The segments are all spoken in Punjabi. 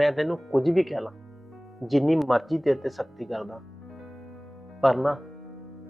ਮੈਂ ਤੈਨੂੰ ਕੁਝ ਵੀ ਕਹਿ ਲਾਂ ਜਿੰਨੀ ਮਰਜ਼ੀ ਤੇਰੇ ਤੇ ਸਖਤੀ ਕਰਦਾ, ਪਰ ਨਾ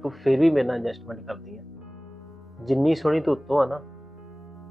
ਤੂੰ ਫਿਰ ਵੀ ਮੇਰੇ ਨਾਲ ਐਡਜਸਟਮੈਂਟ ਕਰਦੀ ਹੈ ਜਿੰਨੀ ਸੋਹਣੀ ਤੂੰ ਉੱਤੋਂ ਆ ਨਾ,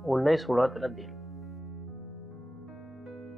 ਓਨਾ ਹੀ ਸੋਹਣਾ ਤੇਰਾ ਦਿਲ।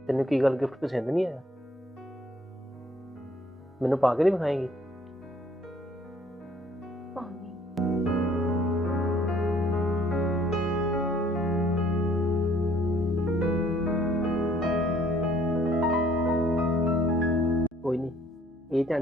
ਤੈਨੂੰ ਕੀ ਗੱਲ ਗਿਫਟ ਪਸੰਦ ਨਹੀਂ ਆਇਆ? ਮੈਨੂੰ ਪਾ ਕੇ ਨਹੀਂ ਵਿਖਾਏਗੀ?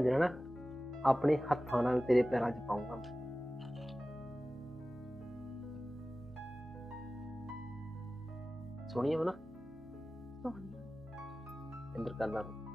ਝਾਂਜਰਾ ਨਾ ਆਪਣੇ ਹੱਥਾਂ ਨਾਲ ਤੇਰੇ ਪੈਰਾਂ 'ਚ ਪਾਉਂਗਾ ਮੈਂ। ਸੋਹਣੀ ਹੈ ਨਾ ਪਾਣੀ ਇੰਦਰ ਕਰ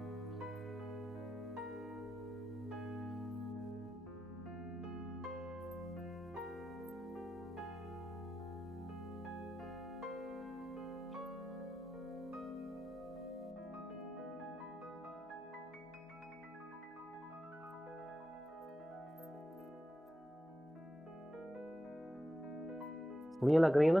ਸੋਹਣੀਆਂ ਲੱਗ ਰਹੀਆਂ ਨਾ।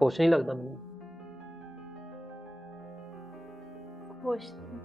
ਕੁਛ ਨਹੀਂ ਲੱਗਦਾ ਮੈਨੂੰ। ਖੁਸ਼ ਸੀ।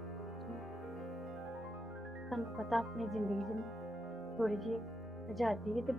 ਤੁਹਾਨੂੰ ਪਤਾ ਆਪਣੀ ਜ਼ਿੰਦਗੀ 'ਚ ਥੋੜੀ ਜਿਹੀ ਆਜ਼ਾਦੀ ਵੀ ਤੇ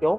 ਕਿਉਂ?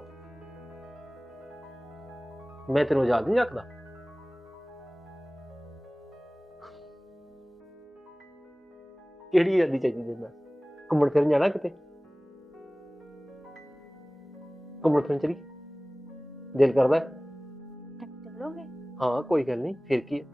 ਮੈਂ ਤੈਨੂੰ ਯਾਦ ਨਹੀਂ ਰੱਖਦਾ। ਕਿਹੜੀ ਯਾਦੀ ਚਾਹੀਦੀ ਤੈਨੂੰ ਘੁੰਮਣ ਫਿਰਨ ਜਾਣਾ ਕਿਤੇ? ਘੁੰਮਣ ਫਿਰਨ ਚਲੀ ਦਿਲ ਕਰਦਾ? ਹੈ? ਚੱਲੋਗੇ? ਹਾਂ ਕੋਈ ਗੱਲ ਨਹੀਂ ਫਿਰ ਕੀ ਹੈ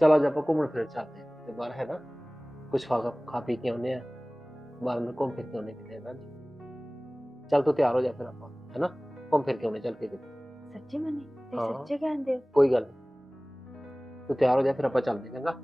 ਚਲ ਅੱਜ ਆਪਾਂ ਘੁੰਮਣ ਫਿਰਨ ਚੱਲਦੇ ਹਾਂ। ਤੇ ਬਾਹਰ ਹੈ ਨਾ ਕੁਝ ਖਾ ਖਾ ਪੀ ਕੇ ਆਉਨੇ ਆ ਬਾਹਰ ਅੰਦਰ ਘੁੰਮ ਫਿਰ ਕੇ ਆਉਨੇ ਕਿਤੇ ਨਾ ਚੱਲ ਤੂੰ ਤਿਆਰ ਹੋ ਜਾ ਫਿਰ ਆਪਾਂ ਹੈ ਨਾ? ਘੁੰਮ ਫਿਰ ਕੇ ਆਉਨੇ ਚੱਲ ਕੇ ਕਿਤੇ। ਸੱਚੀ ਮਨੀ ਤੇ ਹਾਂ। ਸੱਚੇ ਕਹਿੰਦੇ ਹੋ? ਕੋਈ ਗੱਲ ਨਹੀਂ। ਤੂੰ ਤਿਆਰ ਹੋ ਜਾ ਫਿਰ ਆਪਾਂ ਚੱਲਦੇ ਹਾਂ ਚੰਗਾ?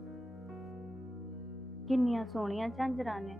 ਕਿੰਨੀਆਂ ਸੋਹਣੀਆਂ ਝਾਂਜਰਾਂ ਨੇ।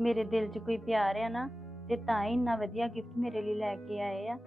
ਮੇਰੇ ਦਿਲ 'ਚ ਕੋਈ ਪਿਆਰ ਆ ਨਾ, ਤੇ ਤਾਂ ਹੀ ਇੰਨਾ ਵਧੀਆ ਗਿਫਟ ਮੇਰੇ ਲਈ ਲੈ ਕੇ ਆਏ ਆ।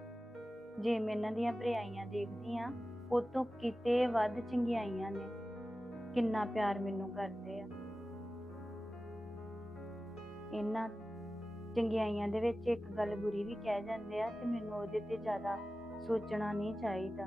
ਜੇ ਮੈਂ ਇਹਨਾਂ ਦੀਆਂ ਭਰਿਆਈਆਂ ਦੇਖਦੀ ਆ ਉਹ ਤੋਂ ਕਿਤੇ ਵੱਧ ਚੰਗਿਆਈਆਂ ਨੇ। ਕਿੰਨਾ ਪਿਆਰ ਮੈਨੂੰ ਕਰਦੇ ਆ। ਇਹਨਾਂ ਚੰਗਿਆਈਆਂ ਦੇ ਵਿੱਚ ਇੱਕ ਗੱਲ ਬੁਰੀ ਵੀ ਕਹਿ ਜਾਂਦੇ ਆ, ਤੇ ਮੈਨੂੰ ਉਹਦੇ ਤੇ ਜ਼ਿਆਦਾ ਸੋਚਣਾ ਨਹੀਂ ਚਾਹੀਦਾ।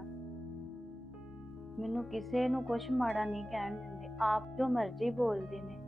ਮੈਨੂੰ ਕਿਸੇ ਨੂੰ ਕੁਝ ਮਾੜਾ ਨਹੀਂ ਕਹਿਣ ਦਿੰਦੇ, ਆਪ ਜੋ ਮਰਜ਼ੀ ਬੋਲਦੇ ਨੇ।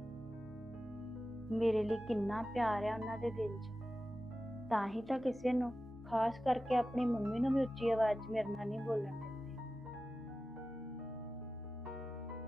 ਮੇਰੇ ਲਈ ਕਿੰਨਾ ਪਿਆਰ ਹੈ ਉਹਨਾਂ ਦੇ ਦਿਲ 'ਚ। ਤਾਂ ਹੀ ਤਾਂ ਕਿਸੇ ਨੂੰ, ਖਾਸ ਕਰਕੇ ਆਪਣੀ ਮੰਮੀ ਨੂੰ ਵੀ ਉੱਚੀ ਆਵਾਜ਼ 'ਚ ਮੇਰੇ ਨਾਲ ਨਹੀਂ ਬੋਲਣ ਦਿੰਦੇ।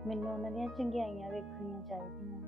ਮੈਨੂੰ ਉਹਨਾਂ ਦੀਆਂ ਚੰਗਿਆਈਆਂ ਵੇਖਣੀਆਂ ਚਾਹੀਦੀਆਂ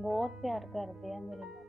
ਬਹੁਤ ਪਿਆਰ ਕਰਦੇ ਆ ਮੇਰੇ ਨਾਲ।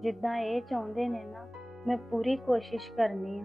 ਜਿੱਦਾਂ ਇਹ ਚਾਹੁੰਦੇ ਨੇ ਨਾ, ਮੈਂ ਪੂਰੀ ਕੋਸ਼ਿਸ਼ ਕਰਨੀ ਆ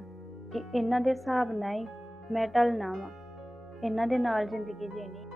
ਕਿ ਇਹਨਾਂ ਦੇ ਹਿਸਾਬ ਨਾਲ ਹੀ ਮੈਂ ਢਲਣਾ ਵਾਂ। ਇਹਨਾਂ ਦੇ ਨਾਲ ਜ਼ਿੰਦਗੀ ਜੀਣੀ।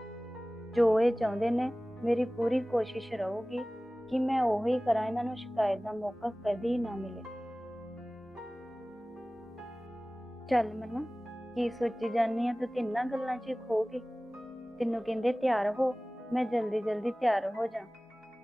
ਜੋ ਇਹ ਚਾਹੁੰਦੇ ਨੇ ਮੇਰੀ ਪੂਰੀ ਕੋਸ਼ਿਸ਼ ਰਹੂਗੀ ਕਿ ਮੈਂ ਉਹੀ ਕਰਾਂ ਇਹਨਾਂ ਨੂੰ ਸ਼ਿਕਾਇਤ ਦਾ ਮੌਕਾ ਕਦੀ ਨਾ ਮਿਲੇ। ਚੱਲ ਮਨਾ ਕੀ ਸੋਚੀ ਜਾਨੀ ਆ? ਤੂੰ ਤਿੰਨਾਂ ਗੱਲਾਂ 'ਚ ਖੋ ਗਈ। ਤੈਨੂੰ ਕਹਿੰਦੇ ਤਿਆਰ ਹੋ ਮੈਂ ਜਲਦੀ ਜਲਦੀ ਤਿਆਰ ਹੋ ਜਾ।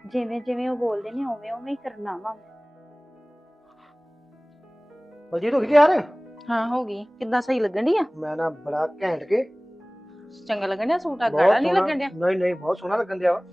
ਜਿਵੇਂ ਜਿਵੇਂ ਉਹ ਬੋਲਦੇ ਨੇ ਉਵੇਂ ਉਵੇਂ ਹੀ ਕਰਨਾ ਵਾ ਬਲਜੀਤ ਹੋ ਗਈ ਯਾਰ ਹਾਂ ਹੋ ਗਈ। ਕਿੱਦਾਂ ਸਹੀ ਲੱਗਣ ਡਈ ਆ? ਮੈਂ ਨਾ ਬੜਾ ਘੈਂਟ ਕੇ ਚੰਗਾ ਲੱਗਣ ਡਿਆ ਸੂਟ ਆ ਗਾੜਾ ਨਹੀਂ ਲੱਗਣ ਡਿਆ? ਨਹੀਂ ਨਹੀਂ ਬਹੁਤ ਸੋਹਣਾ ਲੱਗਣ ਦਿਆ ਵਾ।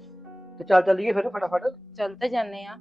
ਤੇ ਚੱਲ ਚੱਲੀਏ ਫਿਰ ਫਟਾਫਟ। ਚੱਲ ਤੇ ਜਾਂਦੇ ਆ।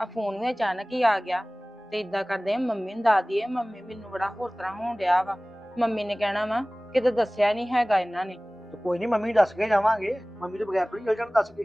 ਆ ਫੋਨ ਵੀ ਅਚਾਨਕ ਹੀ ਆ ਗਿਆ। ਤੇ ਇਦਾਂ ਕਰਦੇ ਆ ਮੰਮੀ ਨੂੰ ਦੱਸ ਦਈਏ ਮੰਮੀ ਮੈਨੂੰ ਬੜਾ ਹੋਰ ਤਰ੍ਹਾਂ ਹੋਣ ਡਿਆ ਵਾ। ਮੰਮੀ ਨੇ ਕਹਿਣਾ ਵਾ ਕਿਤੇ ਦੱਸਿਆ ਨਹੀਂ ਹੈਗਾ ਇਹਨਾਂ ਨੇ। ਤੇ ਕੋਈ ਨਹੀਂ ਮੰਮੀ ਨੂੰ ਦੱਸ ਕੇ ਜਾਵਾਂਗੇ। ਮੰਮੀ ਤੋਂ ਬਗੈਰ ਥੋੜੀ ਚੱਲ ਜਾਣ ਦੱਸ ਕੇ।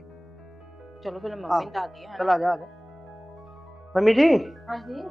ਚਲੋ ਫਿਰ ਮੰਮੀ। ਨੂੰ ਦੱਸ ਦਈਏ ਚੱਲ ਆ ਜਾ ਆ ਜਾ। ਮੰਮੀ ਜੀ ਹਾਂਜੀ।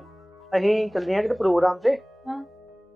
ਅਸੀਂ ਚੱਲਦੇ ਆ ਕਿਤੇ ਪ੍ਰੋਗਰਾਮ ਤੇ। ਹਾਂ।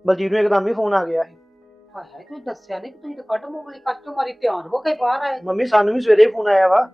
ਬਲਜੀਤ ਨੂੰ ਇੱਕਦਮ ਹੀ ਫੋਨ ਆ ਗਿਆ ਸੀ। ਹਾਏ ਤੁਸੀਂ ਦੱਸਿਆ ਨਹੀਂ ਕਿ ਤੁਸੀਂ ਤਾਂ ਕੱਟ ਮੂੰਗਲੀ ਕੱਟ ਮਾਰੀ ਤਿਆਰ ਹੋ ਕੇ ਬਾਹਰ ਆਏ। ਮੰਮੀ ਸਾਨੂੰ ਵੀ ਸਵੇਰੇ ਫੋਨ ਆਇਆ ਵਾ।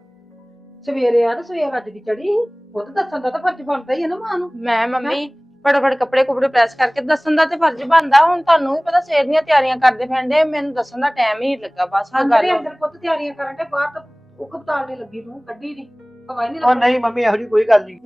ਸਵੇਰੇ ਆ ਤੇ ਸਵੇਰ ਅੱਜ ਦੀ ਚੜੀ ਉਹ ਤਾਂ ਦੱਸਣ ਦਾ ਤਾਂ ਫਰਜ਼ ਬਣਦਾ ਹੀ ਹੈ ਨਾ ਮਾਂ ਨੂੰ। ਮੈਂ ਮੰਮੀ ਫਟਾਫਟ ਕੱਪੜੇ ਕੁਪੜੇ ਪ੍ਰੈਸ ਕਰਕੇ ਦੱਸਣ ਦਾ ਤੇ ਫਰਜ਼ ਬਣਦਾ। ਹੁਣ ਤੁਹਾਨੂੰ ਵੀ ਪਤਾ ਸਵੇਰ ਦੀਆਂ ਤਿਆਰੀਆਂ ਕਰਦੇ ਫਿਰਦੇ ਮੈਨੂੰ ਦੱਸਣ ਦਾ ਟਾਈਮ ਹੀ ਨਹੀਂ ਲੱਗਾ ਬਸ ਆ ਅੰਦਰ ਗੱਲ ਹੀ ਅੰਦਰ ਪੁੱਤ ਤਿਆਰੀਆਂ ਕਰਨ ਤੇ ਬਾਹਰ ਤਾਂ ਉਕਪਤਾਲ ਨਹੀਂ ਲੱਗੀ ਤੂੰ ਕੱਢੀ ਨਹੀਂ ਹਵਾਈ ਨਹੀਂ ਉਹ ਲੱਗੀ। ਨਹੀਂ ਮੰਮੀ ਇਹੋ ਜਿਹੀ ਕੋਈ ਗੱਲ ਨਹੀਂ।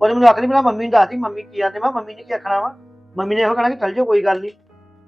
ਉਹਨੇ ਮੈਨੂੰ ਆਖਦੀ ਮੇਰਾ ਮੰਮੀ ਨੂੰ ਦੱਸਦੀ ਮੰਮੀ ਕੀ ਆਂਦੇ ਮੈਂ ਮੰਮੀ ਨੇ ਕੀ ਆਖਣਾ ਵਾ? ਮੰਮੀ ਨੇ ਇਹੋ ਕਹਿਣਾ ਕਿ ਚੱਲ ਜਾਓ ਕੋਈ ਗੱਲ ਨਹੀਂ।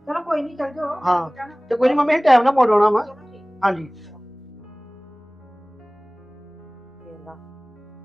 ਚਲੋ ਕੋਈ ਨਹੀਂ ਚੱਲ ਜਾਓ। ਹਾਂ। ਤੇ ਕੋਈ ਨਹੀਂ ਮੰਮੀ ਟਾਈਮ ਨਾਲ ਮੋੜ ਆਉਣਾ ਵਾ। ਚਲੋ ਠੀਕ। ਹਾਂਜੀ।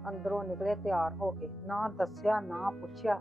ਅੰਦਰੋਂ ਨਿਕਲੇ ਤਿਆਰ ਹੋ ਕੇ ਨਾ ਦੱਸਿਆ ਨਾ ਪੁੱਛਿਆ।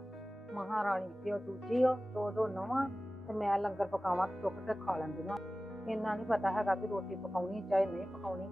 ਮਹਾਰਾਣੀ ਤੇ ਉਹ ਦੂਜੀ ਉਹ ਦੋ ਦੋ ਨਵਾਂ ਤੇ ਮੈਂ ਲੰਗਰ ਪਕਾਵਾਂ ਤੇ ਚੁੱਕ ਕੇ ਖਾ ਲੈਂਦੀਆਂ ਇੰਨਾ ਨਹੀਂ ਪਤਾ ਹੈਗਾ ਵੀ ਰੋਟੀ ਪਕਾਉਣੀ ਚਾਹੇ ਨਹੀਂ ਪਕਾਉਣੀ।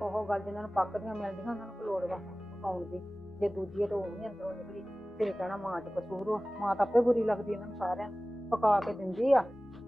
ਉਹ ਗੱਲ ਜਿਨ੍ਹਾਂ ਨੂੰ ਪੱਕਦੀਆਂ ਮਿਲਦੀਆਂ ਉਹਨਾਂ ਨੂੰ ਕੋਈ ਲੋੜ ਵਾ ਪਕਾਉਣ ਦੀ। ਜੇ ਦੂਜੀ ਹੈ ਤਾਂ ਉਹ ਨਹੀਂ ਅੰਦਰੋਂ ਨਿਕਲੀ। ਫਿਰ ਕਹਿਣਾ ਮਾਂ ਚ ਕਸੂਰ ਵਾ। ਮਾਂ ਤਾਂ ਆਪੇ ਬੁਰੀ ਲੱਗਦੀ ਇਹਨਾਂ ਨੂੰ ਸਾਰਿਆਂ ਨੂੰ। ਪਕਾ ਕੇ ਦਿੰਦੀ ਆ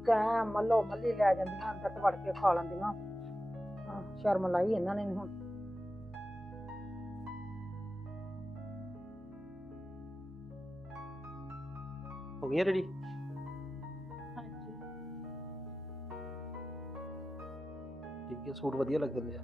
ਕੈ ਮੱਲੋ ਮੱਲੀ ਲੈ ਜਾਂਦੀਆਂ ਅੰਦਰ ਤੇ ਵੜ ਕੇ ਖਾ ਲੈਂਦੀਆਂ। ਹਾਂ, ਸ਼ਰਮ ਲਾਈ ਇਹਨਾਂ ਨੇ ਵੀ ਹੁਣ। ਹੋ ਗਈਆਂ ਰੈਡੀ? ਹਾਂਜੀ। ਠੀਕ ਹੈ ਸੂਟ ਵਧੀਆ ਲੱਗਦੇ ਆ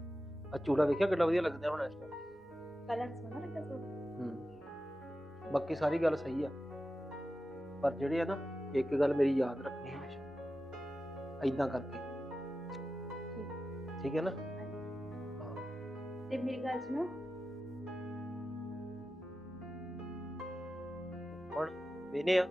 ਆ ਚੂੜਾ ਵੇਖਿਆ ਕਿੰਨਾ ਵਧੀਆ ਲੱਗਦਾ ਹੁਣ ਇਸ time? ਕਲਰ ਸੋਹਣਾ ਲੱਗਾ ਸੂਟ? ਹੂੰ। ਬਾਕੀ ਸਾਰੀ ਗੱਲ ਸਹੀ ਆ। ਪਰ ਜਿਹੜੇ ਆ ਨਾ ਇੱਕ ਗੱਲ ਮੇਰੀ ਯਾਦ ਰੱਖਣੀ ਹਮੇਸ਼ਾ। ਐਦਾਂ ਕਰਕੇ। ਠੀਕ ਹੈ ਨਾ? ਤੇ ਮੇਰੀ ਗੱਲ ਸੁਣੋ। ਹੁਣ ਵੇਨੇ ਆ?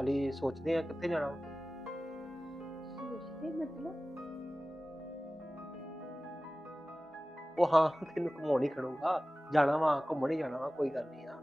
ਹਲੀ ਸੋਚਦੇ ਆ ਕਿੱਥੇ ਜਾਣਾ ਵਾ। ਸੋਚਦੇ ਮਤਲਬ? ਉਹ ਹਾਂ ਤੈਨੂੰ ਘੁਮਾਉਣ ਹੀ ਖੜੂਗਾ। ਜਾਣਾ ਵਾ ਘੁੰਮਣ ਹੀ ਜਾਣਾ ਵਾ ਕੋਈ ਗੱਲ ਨਹੀਂ ਆ।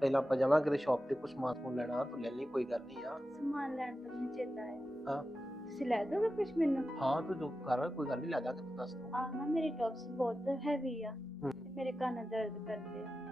ਪਹਿਲਾਂ ਆਪਾਂ ਜਾਵਾਂਗੇ ਤੇ ਸ਼ਾਪ ਤੇ ਕੁਝ ਸਮਾਨ ਸਮੂਨ ਲੈਣਾ ਤੂੰ ਲੈ ਲਈ ਕੋਈ ਗੱਲ ਨਹੀਂ ਆ। ਸਮਾਨ ਲੈਣ ਤੋਂ ਮੈਨੂੰ ਚੇਤਾ ਆਇਆ ਹਾਂ। ਤੁਸੀਂ ਲੈ ਦੋਗੇ ਕੁਝ ਮੈਨੂੰ? ਹਾਂ ਤੂੰ ਜੋ ਕਰ ਕੋਈ ਗੱਲ ਨਹੀਂ ਲੈ ਦਾਂਗੇ ਤੂੰ ਦੱਸ ਤੂੰ। ਨਾ ਮੇਰੇ ਟੌਪਸ ਬਹੁਤ ਹੈਵੀ ਆ। ਹਮ। ਤੇ ਮੇਰੇ ਕੰਨ ਦਰਦ ਕਰਦੇ ਆ।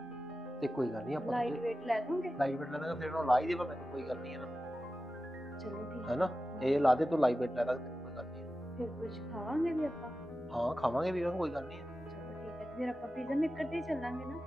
ਤੇ ਕੋਈ ਗੱਲ ਨਹੀਂ ਆਪਾਂ ਲਾਈਟ weight ਲੈ ਦੋਗੇ? ਲਾਈਵ ਵੇਟ ਲੈ ਦਾਂਗੇ ਫਿਰ ਉਹ ਲਾ ਹੀ ਦੇਵਾ ਮੈਨੂੰ ਕੋਈ ਗੱਲ ਨਹੀਂ ਹੈ ਨਾ ਚਲੋ ਠੀਕ ਹੈ ਨਾ ਇਹ ਲਾ ਦੇ ਤੂੰ ਲਾਈਵ ਵੇਟ ਲੈ ਦਾਂਗੇ ਕੋਈ ਗੱਲ ਨਹੀਂ। ਫਿਰ ਕੁਝ ਖਾਵਾਂਗੇ ਵੀ ਆਪਾਂ? ਹਾਂ ਖਾਵਾਂਗੇ ਵੀ ਕੋਈ ਗੱਲ ਨਹੀਂ ਹੈ। ਚਲੋ ਠੀਕ ਹੈ ਤੇ ਫਿਰ ਆਪਾਂ ਪੀਜ਼ਾ ਮੇਕਰ ਤੇ ਹੀ ਚੱਲਾਂਗੇ ਨਾ।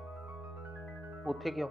ਉੱਥੇ ਕਿਉਂ?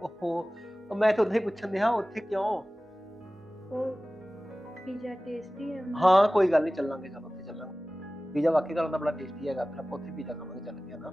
ਓਹੋ ਉਹ ਮੈਂ ਤਾਂ ਉਦੋਂ ਹੀ ਪੁੱਛਣ ਦਿਆ ਉੱਥੇ ਕਿਉਂ ਉਹ ਪੀਜ਼ਾ ਟੇਸਟੀ ਹੈ ਉਹਨਾਂ ਹਾਂ ਕੋਈ ਗੱਲ ਨਹੀਂ ਚੱਲਾਂਗੇ ਚਲ ਉੱਥੇ ਚੱਲਾਂਗੇ ਪੀਜ਼ਾ ਵਾਕਈ ਗੱਲ ਦਾ ਬੜਾ ਟੇਸਟੀ ਹੈਗਾ ਫਿਰ ਆਪਾਂ ਉੱਥੇ ਪੀਜ਼ਾ ਖਾਵਾਂਗੇ ਚੱਲ ਕੇ ਨਾ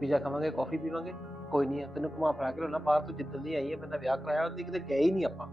ਪੀਜ਼ਾ ਖਾਵਾਂਗੇ ਕਾਫੀ ਪੀਵਾਂਗੇ ਕੋਈ ਨਹੀਂ ਤੈਨੂੰ ਘੁਮਾ ਫਰਾ ਕੇ ਲੈਣਾ ਬਾਹਰ ਤੂੰ ਜਿੱਦਣ ਦੀ ਆਈ ਹੈ ਮੈਂ ਵਿਆਹ ਕਰਾਇਆ ਉਹਦੀ ਕਿਤੇ ਗਏ ਹੀ ਨਹੀਂ ਆਪਾਂ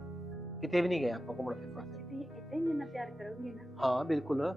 ਕਿਤੇ ਵੀ ਨਹੀਂ ਗਏ ਆਪਾਂ ਘੁੰਮਣ ਫਿਰਨ ਵਾਸਤੇ ਤੁਸੀਂ ਇਦਾਂ ਹੀ ਮੇਰੇ ਨਾਲ ਪਿਆਰ ਕਰੋਗੇ ਨਾ ਹਾਂ ਬਿਲਕੁਲ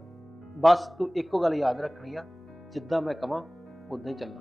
ਬਸ ਤੂੰ ਇੱਕੋ ਗੱਲ ਯਾਦ ਰੱਖਣੀ ਆ ਜਿੱਦਾਂ ਮੈਂ ਕਵਾਂ ਉਦਾਂ ਹੀ ਚੱਲਣਾ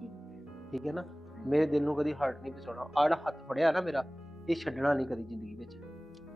ਠੀਕ ਠੀਕ ਹੈ ਨਾ ਮੇਰੇ ਦਿਲ ਨੂੰ ਕਦੀ ਹਰਟ ਨਹੀਂ ਪਹੁੰਚਾਉਣਾ ਆੜ ਹੱਥ ਫੜਿਆ ਨਾ ਮੇਰਾ ਇਹ ਛੱਡਣਾ ਨਹੀਂ ਕਦੀ ਜ਼ਿੰਦਗੀ ਵਿੱਚ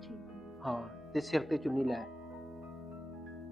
ਠੀਕ ਹਾਂ ਤੇ ਸਿਰ ਤੇ ਚੁੰਨੀ ਲੈ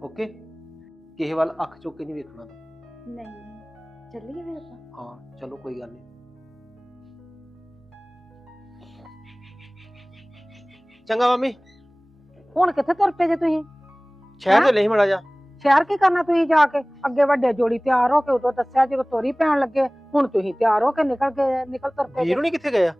ਓਕੇ ਕਿਸੇ ਵੱਲ ਅੱਖ ਚੁੱਕ ਕੇ ਨਹੀਂ ਵੇਖਣਾ ਨਹੀਂ ਨਹੀਂ ਚੱਲੀਏ ਫਿਰ ਆਪਾਂ ਹਾਂ ਚਲੋ ਕੋਈ ਗੱਲ ਨਹੀਂ ਚੰਗਾ ਮੰਮੀ ਹੁਣ ਕਿੱਥੇ ਤੁਰ ਪਏ ਜੇ ਤੁਸੀਂ ਸ਼ਹਿਰ ਹੈਂ? ਤੇ ਨਹੀਂ ਮੜਾ ਜਾ ਸ਼ਹਿਰ ਕੀ ਕਰਨਾ ਤੁਸੀਂ ਜਾ ਕੇ? ਅੱਗੇ ਵੱਡੇ ਜੋੜੀ ਤਿਆਰ ਹੋ ਕੇ ਉਦੋਂ ਦੱਸਿਆ ਜਦੋਂ ਤੋਰੀ ਪੈਣ ਲੱਗੇ ਹੁਣ ਤੁਸੀਂ ਤਿਆਰ ਹੋ ਕੇ ਨਿਕਲ ਕੇ ਨਿਕਲ ਤੁਰ ਪਏ ਜੇ। ਵੀਰੂ ਨਹੀਂ ਕਿੱਥੇ ਗਏ ਆ?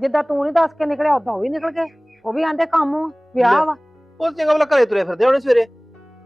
ਜਿੱਦਾਂ ਤੂੰ ਨਹੀਂ ਦੱਸ ਕੇ ਨਿਕਲਿਆ ਉਦਾਂ ਉਹ ਵੀ ਨਿਕਲ ਗਏ। ਉਹ ਵੀ ਆਂਦੇ ਕੰਮ ਵਾ, ਵਿਆਹ ਲੈ। ਵਾ। ਉਹ ਚੰਗਾ ਭਲਾ ਘਰੇ ਤੁਰੇ ਫਿਰਦੇ ਹੋਣੇ ਸਵੇਰੇ।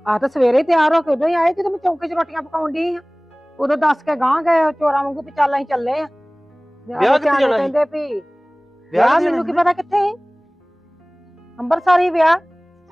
ਆਹ ਤਾਂ ਸਵੇਰੇ ਹੀ ਤਿਆਰ ਹੋ ਕੇ ਉਦੋਂ ਹੀ ਆਏ ਜਦੋਂ ਮੈਂ ਚੌਂਕੇ 'ਚ ਰੋਟੀਆਂ ਪਕਾਉਣ ਡਈ ਆ। ਉਦੋਂ ਦੱਸ ਕੇ ਗਾਂ ਗਏ ਚੋਰਾਂ ਵਾਂਗੂ ਵੀ ਚੱਲ ਅਸੀਂ ਚੱਲੇ ਆ। ਵਿਆਹ ਕਿੱਥੇ ਜਾਣਾ ਸੀ? ਕਹਿੰਦੇ ਵੀ ਵਿਆਹ ਵਿਆਹ ਕਿੱਥੇ ਮੈਨੂੰ ਕੀ ਪਤਾ ਕਿੱਥੇ ਸੀ? ਅੰਮ੍ਰਿਤਸਰ ਹੀ ਵਿਆਹ।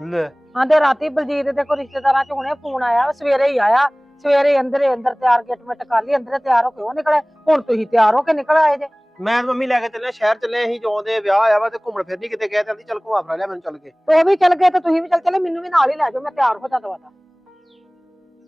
ਲੈ। ਆਂਦੇ ਰਾਤੀ ਬਲਜੀਤ ਦੇ ਕੋਈ ਰਿਸ਼ਤੇਦਾਰਾਂ 'ਚ ਹੁਣੇ ਫੋਨ ਆਇਆ ਸਵੇਰੇ ਹੀ ਆਇਆ। ਸਵੇਰੇ ਅੰਦਰੇ ਅੰਦਰ ਤਿਆਰ ਗਿੱਟ ਮਿੱਟ ਕਰ ਲਈ ਅੰਦਰੇ ਤਿਆਰ ਹੋ ਕੇ ਉਹ ਨਿਕਲੇ। ਹੁਣ ਤੁਸੀਂ ਤਿਆਰ ਹੋ ਕੇ ਨਿਕਲ ਆਏ ਜੇ। ਮੈਂ ਤੇ ਮੰਮੀ ਲੈ ਕੇ ਚੱਲੇ ਸ਼ਹਿਰ ਚੱਲੇ ਅਸੀਂ ਜੋਂ ਦੇ ਵਿਆਹ ਆਇਆ ਵਾ ਤੇ ਘੁੰਮਣ ਫਿਰ ਨਹੀਂ ਕਿਤੇ ਗਏ ਤੇ ਆਂਦੀ ਚੱਲ ਘੁਮਾ ਫਰਾ ਲਿਆ ਮੈਨੂੰ ਚੱਲ ਕੇ। ਤੇ ਉਹ ਵੀ ਚੱਲ ਗਏ ਤੇ ਤੁਸੀਂ ਵੀ ਚੱਲ ਚਲੇ ਮੈਨੂੰ ਵੀ ਨਾਲ ਹੀ ਲੈ ਜਾਓ ਮੈਂ ਤਿਆਰ ਹੋ ਜਾਂਦਾ ਵਾਦਾ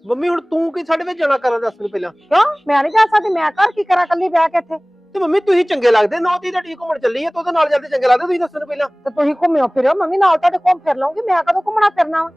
ਮੰਮੀ ਹੁਣ ਤੂੰ ਕੀ ਸਾਡੇ ਵਿੱਚ ਜਾਣਾ ਕਰਨ ਦੱਸ ਮੈਨੂੰ ਪਹਿਲਾਂ? ਕਿਉਂ? ਮੈਂ ਨਹੀਂ ਜਾ ਸਕਦੀ ਮੈਂ ਘਰ ਕੀ ਕਰਾਂ ਕੱਲੀ ਬਹਿ ਕੇ ਇੱਥੇ? ਤੇ ਮੰਮੀ ਤੁਸੀਂ ਚੰਗੇ ਲੱਗਦੇ ਨੌ ਤੀ ਤੁਹਾਡੀ ਘੁੰਮਣ ਚੱਲੀ ਹੈ ਤੂੰ ਉਹਦੇ ਨਾਲ ਜਲਦੀ ਚੰਗੇ ਲੱਗਦੇ ਤੁਸੀਂ ਦੱਸੋ ਪਹਿਲਾਂ। ਤੇ ਤੁਸੀਂ ਘੁੰਮਿਓ ਫਿਰਿਓ ਮੰਮੀ ਨਾਲ ਤੁਹਾਡੇ ਘੁੰਮ ਫਿਰ ਲਵਾਂਗੀ ਮੈਂ ਕਦੋਂ ਘੁੰਮਣਾ ਫਿਰਨਾ ਵਾ?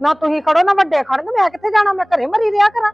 ਨਾ ਤੁਸੀਂ ਖੜੋ ਨਾ ਵੱਡੇ ਖੜਨ ਮੈਂ ਕਿੱਥੇ ਜਾਣਾ ਮੈਂ ਘਰੇ ਮਰੀ ਰਿਹਾ ਕਰਾਂ।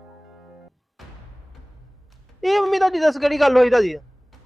ਇਹ ਮੰਮੀ ਜੀ ਦੱਸ ਕਿਹੜੀ ਗੱਲ ਹੋਈ ਤੁਹਾਡੀ?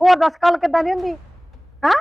ਹੋਰ ਦੱਸ ਕੱਲ ਕਿੱਦਾਂ ਦੀ ਹੁੰਦੀ? ਹਾਂ?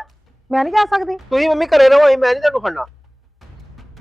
ਮੈਂ ਨਹੀਂ ਜਾ ਸਕਦੀ। ਤੁਸੀਂ ਮੰਮੀ ਘਰੇ ਰਹੋ ਅਸੀਂ ਮੈਂ ਨਹੀਂ ਤੁਹਾਨੂੰ ਖੜਨਾ।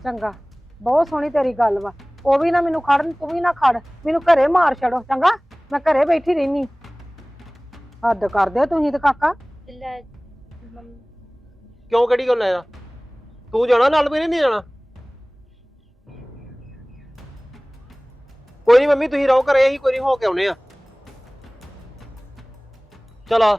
ਚੰਗਾ ਬਹੁਤ ਸੋਹਣੀ ਤੇਰੀ ਗੱਲ ਵਾ। ਉਹ ਵੀ ਨਾ ਮੈਨੂੰ ਖੜਨ ਤੂੰ ਵੀ ਨਾ ਖੜ। ਮੈਨੂੰ ਘਰੇ ਮਾਰ ਛੱਡੋ ਚੰਗਾ? ਮੈਂ ਘਰੇ ਬੈਠੀ ਰਹਿਨੀ। ਹੱਦ ਕਰਦੇ ਤੁਸੀਂ ਤੇ ਕਾਕਾ? ਤੇ ਲੈ ਮੰਮ- ਕਿਉਂ ਕਿਹੜੀ ਗੱਲ ਹੈ ਤੂੰ ਜਾਣਾ ਨਾਲ ਮੇਰੇ ਨਹੀਂ ਜਾਣਾ? ਕੋਈ ਨਹੀਂ ਮੰਮੀ ਤੁਸੀਂ ਰਹੋ ਘਰੇ ਅਸੀਂ ਕੋਈ ਨਹੀਂ ਹੋ ਕੇ ਆਉਨੇ ਆ। ਚਲਾ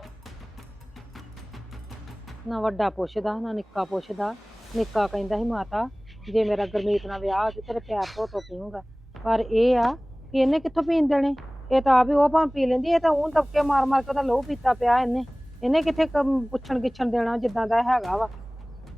ਨਾ ਵੱਡਾ ਪੁੱਛਦਾ ਨਾ ਨਿੱਕਾ ਪੁੱਛਦਾ। ਨਿੱਕਾ ਕਹਿੰਦਾ ਸੀ ਮਾਤਾ ਜੇ ਮੇਰਾ ਗੁਰਮੀਤ ਨਾਲ ਵਿਆਹ ਹੋ ਜਾਊ ਤੇਰੇ ਪੈਰ ਧੋ ਧੋ ਪੀਊਂਗਾ ਪਰ ਇਹ ਆ ਕਿ ਇਹਨੇ ਕਿੱਥੋਂ ਪੀਣ ਦੇਣੇ? ਇਹ ਤਾਂ ਆਪ ਹੀ ਉਹ ਭਾਂ ਪੀ ਲੈਂਦੀ, ਇਹ ਤਾਂ ਉਹ ਤਬਕੇ ਮਾਰ ਮਾਰ ਕੇ ਉਹਦਾ ਲਹੂ ਪੀਤਾ ਪਿਆ ਇਹਨੇ। ਇਹਨੇ ਕਿੱਥੇ ਕੰਮ ਪੁੱਛਣ ਗਿੱਛਣ ਦੇਣਾ, ਜਿੱਦਾਂ ਦਾ ਹੈਗਾ ਵਾ।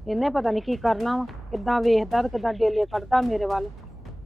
ਇਹਨੇ ਪਤਾ ਨਹੀਂ ਕੀ ਕਰਨਾ ਵਾ, ਕਿੱਦਾਂ ਵੇਖਦਾ ਤੇ ਕਿੱਦਾਂ ਡੇਲੇ ਕੱਢਦਾ ਮੇਰੇ ਵੱਲ।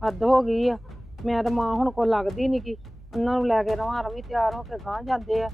ਹੱਦ ਹੋ ਗਈ ਆ। ਮੈਂ ਤਾਂ ਮਾਂ ਹੁਣ ਕੋ ਲੱਗਦੀ ਨਹੀਂ ਕਿ ਉਹਨਾਂ ਨੂੰ ਲੈ ਕੇ ਰਵਾਂ, ਰਵੀ ਤਿਆਰ ਹੋ ਕੇ ਗਾਂ ਜਾਂਦੇ ਆ।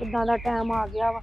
ਕਿੱਦਾਂ ਦਾ ਟਾਈਮ ਆ ਗਿਆ ਵਾ।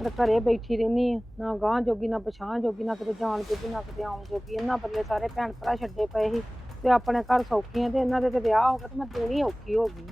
ਤੇ ਘਰੇ ਬੈਠੀ ਰਹਿਨੀ ਆ, ਨਾ ਗਾਂ ਜੋਗੀ, ਨਾ ਪਛਾਣ ਜੋਗੀ, ਨਾ ਕਿਤੇ ਜਾਣ ਜੋਗੀ, ਨਾ ਕਿਤੇ ਆਉਣ ਜੋਗੀ। ਇਹਨਾਂ ਬੱਲੇ ਸਾਰੇ ਭੈਣ ਭਰਾ ਛੱਡੇ ਪਏ ਸੀ ਤੇ ਆਪਣੇ ਘਰ ਸੌਖੀਆਂ ਤੇ ਇਹਨਾਂ ਦੇ ਤੇ ਵਿਆਹ ਹੋ ਗਿਆ ਤੇ ਮੈਂ ਦੇਣੀ ਔਖੀ ਹੋ ਗਈ।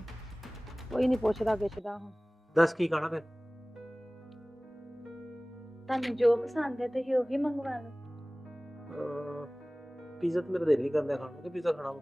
ਕੋਈ ਨਹੀਂ ਪੁੱਛਦਾ ਕਿਛਦਾ ਹੁਣ। ਦੱਸ ਕੀ ਖਾਣਾ ਫਿਰ? ਤੁਹਾਨੂੰ ਜੋ ਪਸੰਦ ਹੈ ਤੁਸੀਂ ਉਹੀ ਮੰਗਵਾ ਲਓ। ਪੀਜ਼ਾ ਤਾਂ ਮੇਰਾ ਦਿਲ ਨਹੀਂ ਕਰਦਾ ਖਾਣ ਨੂੰ ਕਿ ਪੀਜ਼ਾ ਖਾਣਾ ਵਾ।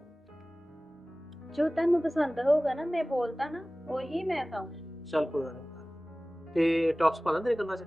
ਜੋ ਤੁਹਾਨੂੰ ਪਸੰਦ ਹੋਊਗਾ ਨਾ ਮੈਂ ਬੋਲਦਾ ਨਾ ਉਹੀ ਮੈਂ ਖਾਊਂ। ਚੱਲ ਕੋਈ ਗੱਲ ਨਹੀਂ ਤੇ ਟੌਪਸ ਪਾ ਲਾਂ ਤੇਰੇ ਕੰਨਾਂ 'ਚ?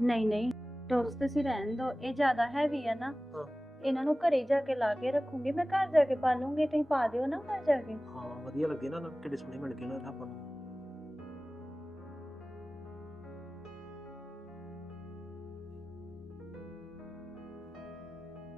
ਨਹੀਂ ਨਹੀਂ ਟੋਸ ਤੁਸੀਂ ਰਹਿਣ ਦਿਓ ਇਹ ਜ਼ਿਆਦਾ ਹੈਵੀ ਆ ਨਾ। ਹਾਂ। ਇਹਨਾਂ ਨੂੰ ਘਰੇ ਜਾ ਕੇ ਲਾ ਕੇ ਰੱਖੂੰਗੀ ਮੈਂ ਘਰ ਜਾ ਕੇ ਪਾ ਲੂੰਗੀ ਤੁਸੀਂ ਪਾ ਦਿਓ ਨਾ ਘਰ ਜਾ ਕੇ। ਹਾਂ ਵਧੀਆ ਲੱਗੇ ਨਾ ਨਾ ਕਿਹੜੇ ਸੋਹਣੇ ਮਿਲ ਗਏ ਨਾ ਆਪਾਂ ਨੂੰ।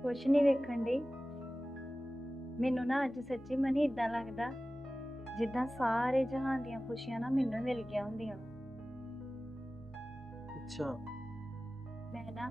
ਕੁਛ ਨਹੀਂ ਵੇਖਣ ਦੀ ਮੈਨੂੰ ਨਾ ਅੱਜ ਸੱਚੀ ਮਨੀ ਇਦਾਂ ਲੱਗਦਾ ਜਿੱਦਾਂ ਸਾਰੇ ਜਹਾਨ ਦੀਆਂ ਖੁਸ਼ੀਆਂ ਨਾ ਮੈਨੂੰ ਮਿਲ ਗਿਆ ਹੁੰਦੀਆਂ। ਅੱਛਾ। ਮੈਂ ਨਾ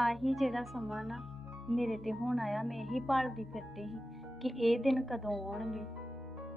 ਆਹੀ ਜਿਹੜਾ ਸਮਾਂ ਨਾ ਮੇਰੇ ਤੇ ਹੁਣ ਆਇਆ ਮੈਂ ਇਹੀ ਭਾਲਦੀ ਫਿਰਦੀ ਸੀ ਕਿ ਇਹ ਦਿਨ ਕਦੋਂ ਆਉਣਗੇ।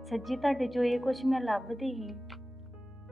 ਸੱਚੀ ਤੁਹਾਡੇ ਜੋ ਇਹ ਕੁਛ ਮੈਂ ਲੱਭਦੀ ਸੀ।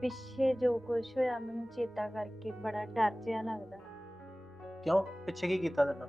ਪਿੱਛੇ ਜੋ ਕੁਛ ਹੋਇਆ ਮੈਨੂੰ ਚੇਤਾ ਕਰਕੇ ਬੜਾ ਡਰ ਜਿਹਾ ਲੱਗਦਾ। ਕਿਉਂ? ਪਿੱਛੇ ਕੀ ਕੀਤਾ ਤੇਰੇ ਨਾਲ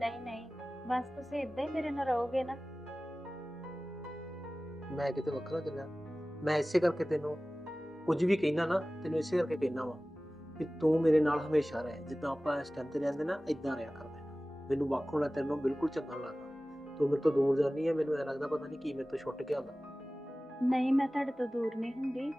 ਨਹੀਂ ਨਹੀਂ ਬਸ ਤੁਸੀਂ ਇਦਾਂ ਹੀ ਮੇਰੇ ਨਾਲ ਰਹੋਗੇ ਨਾ। ਮੈਂ ਕਿਤੇ ਵੱਖਰਾ ਚੱਲਿਆ। ਮੈਂ ਇਸੇ ਕਰਕੇ ਤੈਨੂੰ ਕੁਝ ਵੀ ਕਹਿਣਾ ਨਾ ਤੈਨੂੰ ਇਸੇ ਕਰਕੇ ਕਹਿਣਾ ਵਾ। ਕਿ ਤੂੰ ਮੇਰੇ ਨਾਲ ਹਮੇਸ਼ਾ ਰਹਿ ਜਿੱਦਾਂ ਆਪਾਂ ਇਸ ਟਾਈਮ ਤੇ ਰਹਿੰਦੇ ਨਾ ਇਦਾਂ ਰਿਹਾ ਕਰ ਮੈਨੂੰ ਮੈਨੂੰ ਵੱਖ ਹੋਣਾ ਤੇਰੇ ਬਿਲਕੁਲ ਚੰਗਾ ਲੱਗਦਾ। ਤੂੰ ਮੇਰੇ ਤੋਂ ਦੂਰ ਜਾਨੀ ਹੈ ਮੈਨੂੰ ਐ ਲੱਗਦਾ ਪਤਾ ਨਹੀਂ ਕੀ ਮੇਰੇ ਤੋਂ ਛੁੱਟ ਕੇ ਆਉਂਦਾ। ਨਹੀਂ ਮੈਂ ਤੁਹਾਡੇ ਤੋਂ ਦੂਰ ਨਹੀਂ ਹੁੰਦੀ।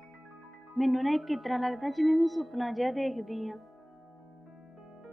ਮੈਨੂੰ ਨਾ ਇੱਕ ਤਰ੍ਹਾਂ ਲੱਗਦਾ ਜਿਵੇਂ ਮੈਂ ਸੁਪਨਾ ਜਿਹਾ ਦੇਖਦੀ ਆ।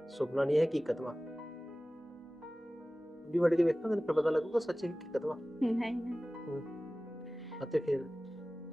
ਸੁਪਨਾ ਨਹੀਂ ਹੈ ਹਕੀਕਤ ਵਾ। ਵੀ ਵੱਡ ਕੇ ਵੇਖਾਂ ਤੈਨੂੰ ਫਿਰ ਪਤਾ ਲੱਗੂਗਾ ਸੱਚੀ ਹਕੀਕਤ ਵਾ। ਨਹੀਂ ਨਹੀਂ। ਅਤੇ ਫਿਰ?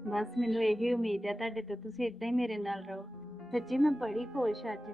ਬਸ ਮੈਨੂੰ ਇਹੀ ਉਮੀਦ ਹੈ ਤੁਹਾਡੇ ਤੋਂ ਤੁਸੀਂ ਇਦਾਂ ਹੀ ਮੇਰੇ ਨਾਲ ਰਹੋ। ਸੱਚੀ ਮੈਂ ਬੜੀ ਖੁਸ਼ ਹਾਂ ਅੱਜ।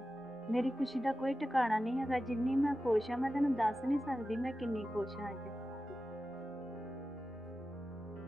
ਮੇਰੀ ਖੁਸ਼ੀ ਦਾ ਕੋਈ ਟਿਕਾਣਾ ਨਹੀਂ ਹੈਗਾ ਜਿੰਨੀ ਮੈਂ ਖੁਸ਼ ਹਾਂ ਮੈਂ ਤੈਨੂੰ ਦੱਸ ਨਹੀਂ ਸਕਦੀ ਮੈਂ ਕਿੰਨੀ ਖੁਸ਼ ਹਾਂ ਅੱਜ।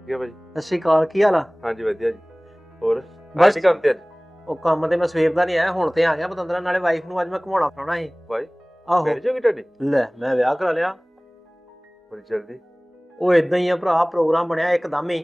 ਹੈ ਭਾਜੀ। ਸਤਿ ਸ਼੍ਰੀ ਅਕਾਲ ਕੀ ਹਾਲ ਆ? ਹਾਂਜੀ ਵਧੀਆ ਜੀ। ਹੋਰ ਬਸ। ਕੰਮ ਤੇ ਅੱਜ? ਉਹ ਕੰਮ ਤੇ ਮੈਂ ਸਵੇਰ ਦਾ ਨਹੀਂ ਆਇਆ ਹੁਣ ਤੇ ਆ ਗਿਆ ਪਤੰਦਰਾ ਨਾਲੇ ਵਾਈਫ ਨੂੰ ਅੱਜ ਮੈਂ ਘੁਮਾਉਣਾ ਫਰਾਉਣਾ ਸੀ। ਵਾਈ ਆਹੋ। ਹੋ ਗਈ ਤੁਹਾਡੀ? ਲੈ ਮੈਂ ਵਿਆਹ ਕਰਾ ਲਿਆ। ਬੜੀ ਜਲਦੀ। ਉਹ ਇਦਾਂ ਹੀ ਆ ਭਰਾ ਪ੍ਰੋਗਰਾਮ ਬਣਿਆ ਇੱਕਦਮ ਹੀ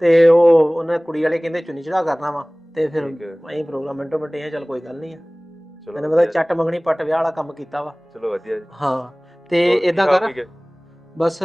ਤੇ ਉਹ ਉਹਨਾਂ ਕੁੜੀ ਵਾਲੇ ਕਹਿੰਦੇ ਚੁੰਨੀ ਚੜਾ ਕਰਨਾ ਵਾ। ਤੇ ਫਿਰ ਠੀਕ ਹੈ। ਅਸੀਂ ਪ੍ਰੋਗਰਾਮ ਮਿੰਟੋ ਮਿੰਟ ਇਹ ਚੱਲ ਕੋਈ ਗੱਲ ਨਹੀਂ ਆ। ਚਲੋ ਤੈਨੂੰ ਪਤਾ ਵਧੀਆ, ਚੱਟ ਮੰਗਣੀ ਪੱਟ ਵਿਆਹ ਵਾਲਾ ਕੰਮ ਕੀਤਾ ਵਾ। ਚਲੋ ਵਧੀਆ ਜੀ। ਹਾਂ ਤੇ ਹੋਰ ਕੀ ਇਦਾਂ ਖਾ ਕਰ। ਪੀ ਗਏ? ਬਸ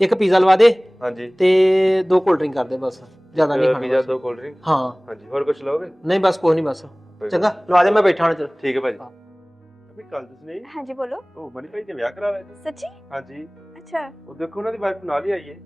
ਇੱਕ ਪੀਜ਼ਾ ਲਵਾ ਦੇ ਹਾਂਜੀ। ਤੇ ਦੋ ਕੋਲਡ ਡਰਿੰਕ ਕਰ ਦੇ ਬਸ ਜ਼ਿਆਦਾ ਨਹੀਂ ਖਾਣਾ ਪੀਜ਼ਾ ਬਸ। ਦੋ ਕੋਲਡ ਡਰਿੰਕ ਹਾਂ। ਹਾਂਜੀ ਹੋਰ ਕੁਝ ਲਓਗੇ? ਨਹੀਂ ਬਸ ਕੋਈ ਨਹੀਂ ਬਸ। ਚੰਗਾ ਲਵਾ ਦੇ ਮੈਂ ਬੈਠਾ ਹਾਂ ਚਲ। ਠੀਕ ਹੈ ਭਾਜੀ। ਹਾਂ। ਅਭੀ ਕੱਲ ਤੁਸੀਂ ਹਾਂਜੀ ਬੋਲੋ। ਉਹ ਮਨੀ ਭਾਈ ਨੇ ਵਿਆਹ ਕਰਾ ਲਿਆ ਜੀ ਸੱਚੀ? ਹਾਂਜੀ। ਅੱਛਾ। ਉਹ ਦੇਖੋ ਉਹਨਾਂ ਦੀ ਵਾਈਫ ਨਾਲ ਹੀ ਆਈ ਹੈ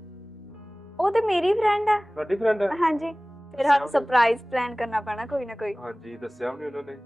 ਉਹ ਤੇ ਮੇਰੀ ਫਰੈਂਡ ਆ। ਤੁਹਾਡੀ ਫਰੈਂਡ ਹੈ ਹਾਂਜੀ। ਫਿਰ ਸਾਨੂੰ ਸਰਪ੍ਰਾਈਜ਼ ਪਲਾਨ ਕਰਨਾ ਪੈਣਾ ਕੋਈ ਨਾ ਕੋਈ। ਹਾਂਜੀ ਦੱਸਿਆ ਉਹਨੇ ਉਹਨਾਂ? ਨੇ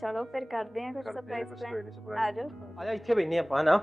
ਚਲੋ ਫਿਰ ਕਰਦੇ ਆ ਕੁਝ ਸਰਪ੍ਰਾਈਜ਼ ਪਲਾਨ ਨਹੀਂ ਆ ਜਾਓ। ਆ ਜਾ ਇੱਥੇ ਬੈਠਨੇ ਆਪਾਂ ਨਾ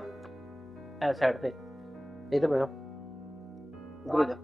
ਐ ਸਾਈਡ ਤੇ। ਇਹ ਤੇ ਬੈਠੋ ਉਧਰ ਜਾ।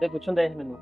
ਤੇ ਪੁੱਛਣ ਦੇ ਮੈਨੂੰ।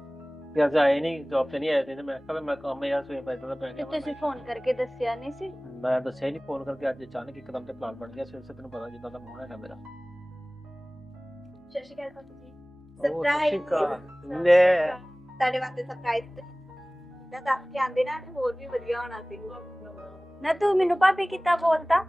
ਕਿ ਅੱਜ ਆਏ ਨਹੀਂ ਜੌਬ ਤੇ ਨਹੀਂ ਆਏ ਤੇ ਮੈਂ ਕਿਹਾ ਵੀ ਮੈਂ ਕੰਮ ਯਾਰ ਸਵੇਰ ਦਾ ਪੈ ਤੇ ਗਿਆ ਵਾ। ਤੁਸੀਂ ਫੋਨ ਕਰਕੇ ਦੱਸਿਆ ਨਹੀਂ ਸੀ? ਮੈਂ ਦੱਸਿਆ ਨਹੀਂ ਫੋਨ ਕਰਕੇ ਅੱਜ ਅਚਾਨਕ ਇੱਕਦਮ ਤੇ ਪਲਾਨ ਬਣ ਗਿਆ ਸਵੇਰ ਸੇ ਤੈਨੂੰ ਪਤਾ ਜਿੱਦਾਂ ਦਾ ਮੂਡ ਹੈਗਾ ਮੇਰਾ। ਸਤਿ ਸ਼੍ਰੀ ਅਕਾਲ ਭਾਬੀ ਜੀ। ਉਹ ਸਤਿ ਸ਼੍ਰੀ ਅਕਾਲ। Surprise! ਲੈ। ਤੁਹਾਡੇ ਵਾਸਤੇ ਸਰਪ੍ਰਾਈਜ਼ ਤਾਂ। ਦੱਸ ਕੇ ਆਂਦੇ ਨਾ ਤੇ ਹੋਰ ਵੀ ਵਧੀਆ ਹੋਣਾ ਸੀ। ਨਾ ਤੂੰ ਮੈਨੂੰ ਭਾਬੀ ਕਿੱਦਾਂ ਬੋਲਦਾ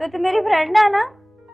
ਤੂੰ ਤੇ ਮੇਰੀ ਫਰੈਂਡ ਆ ਨਾ।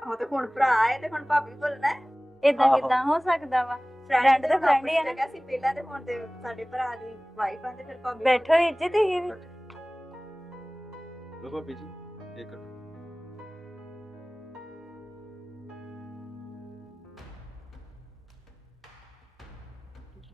ਉਹ ਤੇ ਹੁਣ ਭਰਾ ਹੈ ਤੇ ਹੁਣ ਭਾਬੀ ਬੋਲਣਾ ਹੈ। ਇਦਾਂ ਆਹੋ। ਕਿੱਦਾਂ ਹੋ ਸਕਦਾ ਵਾ? ਫਰੈਂਡ friend ਫਰੈਂਡ ਹੀ ਆ ਨਾ। ਜਗ੍ਹਾ ਸੀ ਪਹਿਲਾਂ ਤੇ ਹੁਣ ਤੇ ਸਾਡੇ ਭਰਾ ਦੀ ਵਾਈਫ ਆ ਤੇ ਫਿਰ ਭਾਬੀ ਬੈਠੋ ਇੱਜ਼ਤ ਹੀ ਵੀ ਲੋ ਭਾਬੀ ਜੀ ਇੱਕ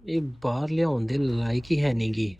ਇਹ ਬਾਹਰ ਲਿਆਉਣ ਦੇ ਲਾਇਕ ਹੀ ਹੈ ਨਹੀਂਗੀ।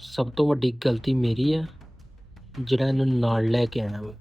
ਸਭ ਤੋਂ ਵੱਡੀ ਗਲਤੀ ਮੇਰੀ ਆ ਜਿਹੜਾ ਇਹਨੂੰ ਨਾਲ ਲੈ ਕੇ ਆਇਆ ਵਾ।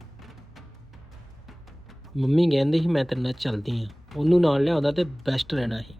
ਮੰਮੀ ਕਹਿੰਦੀ ਸੀ ਮੈਂ ਤੇਰੇ ਨਾਲ ਚੱਲਦੀ ਆ। ਉਹਨੂੰ ਨਾਲ ਲਿਆਉਂਦਾ ਤੇ ਬੈਸਟ ਰਹਿਣਾ ਸੀ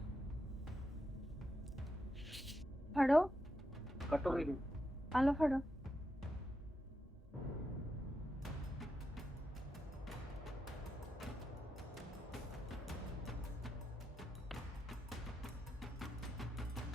ਫੜੋ। ਕੱਟੋ ਆ ਲਓ ਫੜੋ।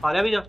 ਆ ਲਿਆ ਵੀ ਜਾ।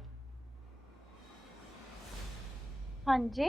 ਹਾਂਜੀ।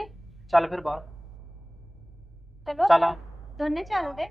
ਚੱਲ ਫਿਰ ਬਾਹਰ। ਚਲੋ। ਚੱਲ ਆ। ਦੋਨੇ ਚੱਲਦੇ।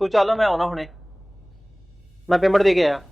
ਤੂੰ ਚੱਲ ਮੈਂ ਆਉਣਾ ਹੁਣੇ। ਮੈਂ ਪੇਮੈਂਟ ਦੇ ਕੇ ਆਇਆ।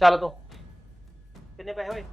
ਚੱਲ ਤੂੰ। ਕਿੰਨੇ ਪੈਸੇ ਹੋਏ?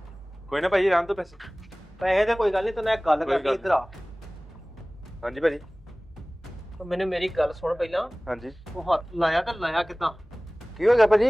ਕੋਈ ਨਾ ਭਾਜੀ ਰਹਿਣ ਤੋਂ ਪੈਸੇ। ਪੈਸੇ ਤੇ ਕੋਈ ਗੱਲ ਨਹੀਂ ਤੈਨੂੰ ਇੱਕ ਗੱਲ ਕੋਈ ਕਰਨੀ ਗੱਲ ਇੱਧਰ ਆ। ਹਾਂਜੀ ਭਾਜੀ। ਮੈਨੂੰ ਮੇਰੀ ਗੱਲ ਸੁਣ ਪਹਿਲਾਂ। ਹਾਂਜੀ। ਉਹ ਹੱਥ ਲਾਇਆ ਤੇ ਲਾਇਆ ਕਿੱਦਾਂ? ਕੀ ਹੋ ਗਿਆ ਭਾਜੀ?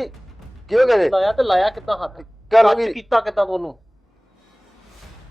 ਕੀ ਹੋ ਗਿਆ ਜੀ? ਲਾਇਆ ਤੇ ਲਾਇਆ ਕਿੱਦਾਂ ਹੱਥ? ਕਰ ਟੱਚ ਕੀਤਾ ਕਿੱਦਾਂ ਤੁਹਾਨੂੰ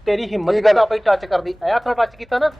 ਤੇਰੀ ਹਿੰਮਤ ਕੀ ਗੱਲ? ਕਿੱਦਾਂ ਪਈ ਟੱਚ ਕਰਦੀ? ਐਸਾ ਤਾਂ ਟੱਚ ਕੀਤਾ ਨਾ?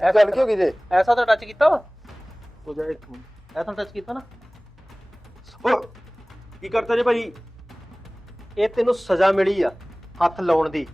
ਐਸਾ ਕਿਉਂ ਜੇ? ਐਸਾ ਤਾਂ ਟੱਚ ਕੀਤਾ ਵਾ? ਤੂੰ ਜਾ ਇੱਥੋਂ ਐਸਾ ਟੱਚ ਕੀਤਾ ਨਾ? ਉਹ ਕੀ ਕਰਤਾ ਜੀ ਭਾਜੀ ਇਹ ਤੈਨੂੰ ਸਜ਼ਾ ਮਿਲੀ ਆ ਹੱਥ ਲਾਉਣ ਦੀ।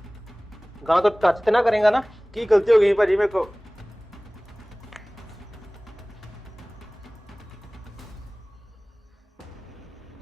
ਗਾਂ ਤੋਂ ਟੱਚ ਤੇ ਨਾ ਕਰੇਗਾ ਨਾ। ਕੀ ਗਲਤੀ ਹੋ ਗਈ ਭਾਜੀ ਮੇਰੇ ਕੋ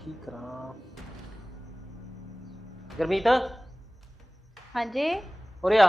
ਕੀ ਕਰਾਂ? ਗਰਮੀਤ? ਹਾਂਜੀ? ਉਰੇ ਆ।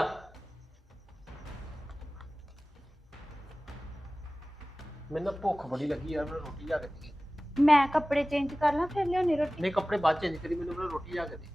ਮੈਨੂੰ ਭੁੱਖ ਬੜੀ ਲੱਗੀ ਯਾਰ ਮੈਨੂੰ ਰੋਟੀ ਲਿਆ ਕੇ ਦੇ ਮੈਂ ਕੱਪੜੇ ਚੇਂਜ ਕਰ ਲਾਂ ਫਿਰ ਲਿਆਉਣੀ ਰੋਟੀ। ਨਹੀਂ ਕੱਪੜੇ ਬਾਅਦ ਚੇਂਜ ਕਰੀ ਮੈਨੂੰ ਪਹਿਲਾਂ ਰੋਟੀ ਲਿਆ ਕੇ ਦੇ।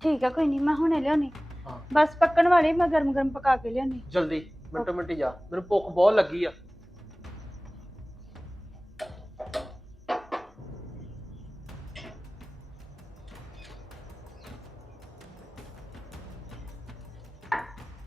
ਠੀਕ ਆ ਕੋਈ ਨਹੀਂ ਮੈਂ ਹੁਣੇ ਲਿਆਉਣੀ। ਹਾਂ। ਬਸ ਪੱਕਣ ਵਾਲੀ ਮੈਂ ਗਰਮ ਗਰਮ ਪਕਾ ਕੇ ਲਿਆਉਣੀ। ਜਲਦੀ ਮਿੰਟੋ ਮਿੰਟ ਜਾ। ਮੈਨੂੰ ਭੁੱਖ ਬਹੁਤ ਲੱਗੀ ਆ।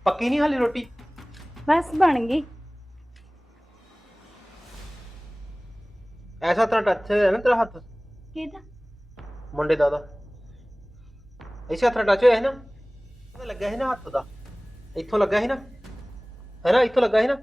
ਪੱਕੀ ਨਹੀਂ ਹਾਲੀ ਰੋਟੀ? ਬਸ ਬਣ ਗਈ। ਐਸਾ ਤਰ੍ਹਾਂ ਟੱਚ ਹੈ ਨਾ ਤੇਰਾ ਹੱਥ। ਕਿਹਦਾ? ਮੁੰਡੇ ਦਾ ਦਾ ਐਸਾ ਤਰ੍ਹਾਂ ਟੱਚ ਹੋਇਆ ਹੈ ਨਾ। ਉਹਦਾ ਲੱਗਾ ਹੈ ਨਾ ਹੱਥ ਦਾ ਇੱਥੋਂ ਲੱਗਾ ਹੈ ਨਾ। ਹੈ ਨਾ ਇੱਥੋਂ ਲੱਗਾ ਹੈ ਨਾ।